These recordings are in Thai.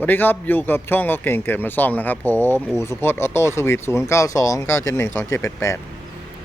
สวัสดีครับ อยู่กับช่องก็เก่งเกิดมาซ่อมนะครับ ผมอู่สุพจน์ออโต้สวิตศูนย์เก้าสองเก้าเจ็ดหนึ่งสองเจ็ดแปดแปด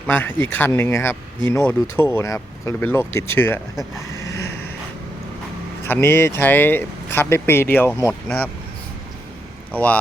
มาอีกคันหนึ่งนะครับฮีโน่ดูโทนะครับ ก็เลยเป็นโรคติดเชื้อ คันนี้ใช้คัดได้ปีเดียวหมดนะครับ เพราะว่า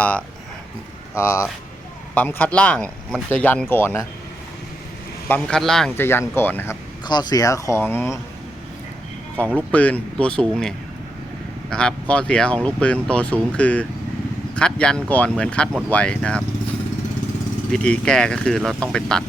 อ่าปั๊มคัดล่างมันจะยันก่อนนะ ปั๊มคัดล่างจะยันก่อนนะครับ ข้อเสียของของลูกปืนตัวสูงเนี่ย นะครับ ข้อเสียของลูกปืนตัวสูงคือ คัดยันก่อนเหมือนคัดหมดไวนะครับ วิธีแก้ก็คือเราต้องไปตัด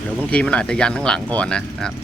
หรือบางทีมันอาจจะยันข้างหลังก่อนนะนะครับ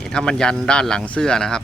นี่ถ้ามันยันด้านหลังเสื้อนะครับ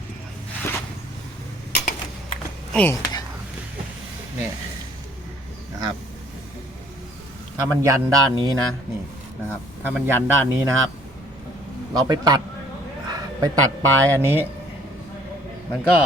นี่นี่นะครับ ถ้ามันยันด้านนี้นะนี่นะครับ ถ้ามันยันด้านนี้นะครับ เราไปตัดไปตัดปลายอันนี้ มันก็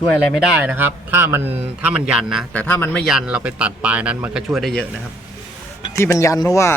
ช่วยอะไรไม่ได้นะครับ ถ้ามันถ้ามันยันนะ แต่ถ้ามันไม่ยันเราไปตัดปลายนั้นมันก็ช่วยได้เยอะนะครับ ที่มันยันเพราะว่า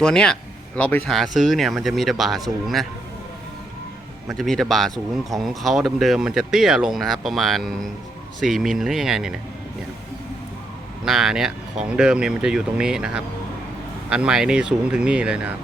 ตัวเนี้ยเราไปหาซื้อเนี่ยมันจะมีตะบ่าสูงนะ มันจะมีตะบ่าสูงของเขาเดิมๆมันจะเตี้ยลงนะครับ ประมาณ 4มิลหรือยังไงเนี่ยเนี่ยหน้าเนี้ยของเดิมเนี่ยมันจะอยู่ตรงนี้นะครับ อันใหม่นี่สูงถึงนี่เลยนะครับ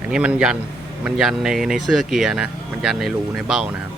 อันนี้มันยัน มันยันในในเสื้อเกียร์นะ มันยันในรูในเบ้านะครับ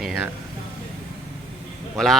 นี่ฮะ เวลา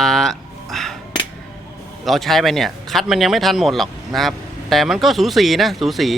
เราใช้ไปเนี่ย คัดมันยังไม่ทันหมดหรอกนะครับ แต่มันก็สูสีนะ สูสี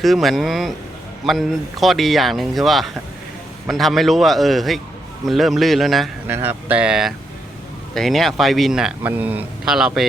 คือเหมือนมันข้อดีอย่างหนึ่งคือว่า มันทำให้รู้ว่า เออเฮ้ยมันเริ่มลื่นแล้วนะนะครับ แต่แต่ทีเนี้ยไฟวินอะ มันถ้าเราไป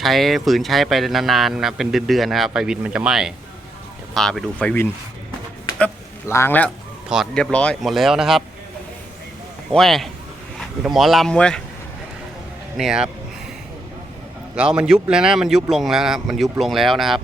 ใช้ฝืนใช้ไปนานๆนะเป็นเดือนๆนะครับไฟวินมันจะไหม้เดี๋ยวพาไปดูไฟวิน ล้างแล้วถอดเรียบร้อยหมดแล้วนะครับโอ้ยมีหมอลำเว้ยเนี่ยครับแล้วมันยุบแล้วนะมันยุบลงแล้วนะครับมันยุบลงแล้วนะครับ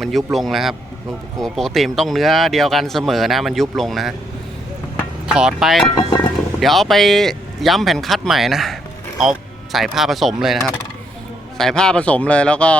มันยุบลงแล้วครับปกติมันต้องเนื้อเดียวกันเสมอนะ มันยุบลงนะถอดไป เดี๋ยวเอาไปย้ำแผ่นคัดใหม่นะเอาใส่ผ้าผสมเลยนะครับ ใส่ผ้าผสมเลยแล้วก็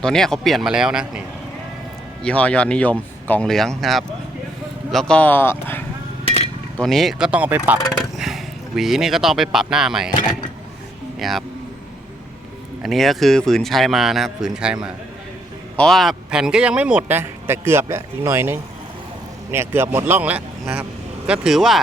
ตัวเนี้ยเขาเปลี่ยนมาแล้วนะนี่ยี่ห้อยอดนิยมกล่องเหลืองนะครับ แล้วก็ตัวนี้ก็ต้องเอาไปปรับหวีนี่ก็ต้องไปปรับหน้าใหม่นะนี่ครับ อันนี้ก็คือฝืนใช้มานะครับฝืนใช้มา เพราะว่าแผ่นก็ยังไม่หมดนะ แต่เกือบแล้วอีกหน่อยนึงเนี่ยเกือบหมดร่องแล้วนะครับ ก็ถือว่า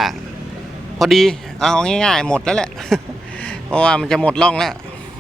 พอดีเอาง่าย ๆ หมดแล้วแหละ เพราะว่ามันจะหมดร่องแล้ว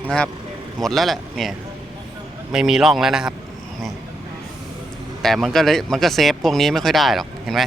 นะครับ หมดแล้วแหละเนี่ยไม่มีร่องแล้วนะครับ แต่มันก็เลยมันก็เซฟพวกนี้ไม่ค่อยได้หรอกเห็นไหม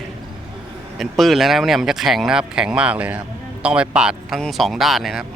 เป็นปื้นแล้วนะเนี่ยมันจะแข็งนะครับ แข็งมากเลยนะครับ ต้องไปปาดทั้งสองด้านเลยนะครับ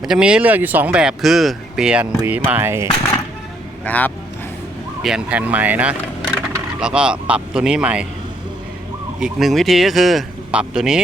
มันจะมีเลือกอยู่สองแบบคือ เปลี่ยนหวีใหม่นะครับ เปลี่ยนแผ่นใหม่นะ แล้วก็ปรับตัวนี้ใหม่ อีกหนึ่งวิธีก็คือปรับตัวนี้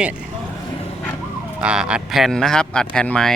อ,อัดแผ่นนะครับ อัดแผ่นใหม่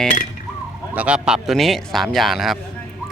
แล้วก็ปรับตัวนี้สามอย่างนะครับ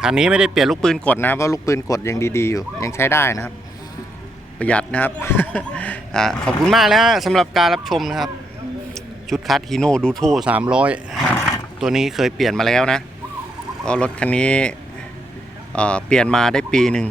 คันนี้ไม่ได้เปลี่ยนลูกปืนกดนะเพราะลูกปืนกดยังดีๆอยู่ยังใช้ได้นะครับ ประหยัดนะครับอขอบคุณมากแล้วสำหรับการรับชมนะครับ ชุดคัดฮีโน่ดูโท300ตัวนี้เคยเปลี่ยนมาแล้วนะเพรถคันนี้เปลี่ยนมาได้ปีหนึ่ง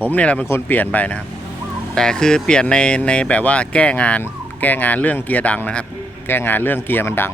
ผมเนี่ยแหละเป็นคนเปลี่ยนไปนะครับ แต่คือเปลี่ยนในในแบบว่าแก้งานแก้งานเรื่องเกียร์ดังนะครับ แก้งานเรื่องเกียร์มันดัง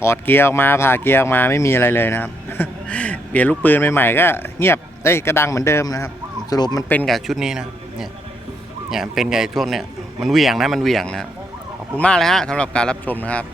ถอดเกียร์ออกมาผ่าเกียร์ออกมาไม่มีอะไรเลยนะครับ เปลี่ยนลูกปืนใหม่ๆก็เงียบได้ยกระดังเหมือนเดิมนะครับ สรุปมันเป็นกับชุดนี้นะเนี่ย เนี่ยเป็นไงช่วงเนี้ยมันเวียงนะมันเวียงนะขอบคุณมากเลยฮะสำหรับการรับชมนะครับ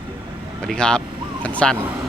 สวัสดีครับสั้นๆ